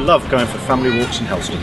love going for family walks in Helston.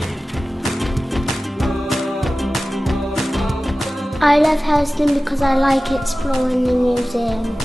I love Helston because I like exploring the museum.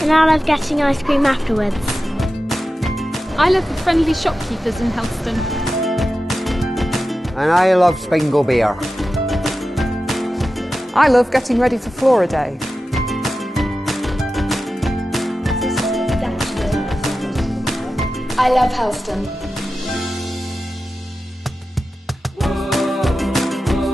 And I love getting ice cream afterwards. I love the friendly shopkeepers in Helston. And I love Spingo Beer. I love getting ready for Flora Day. I love Helston.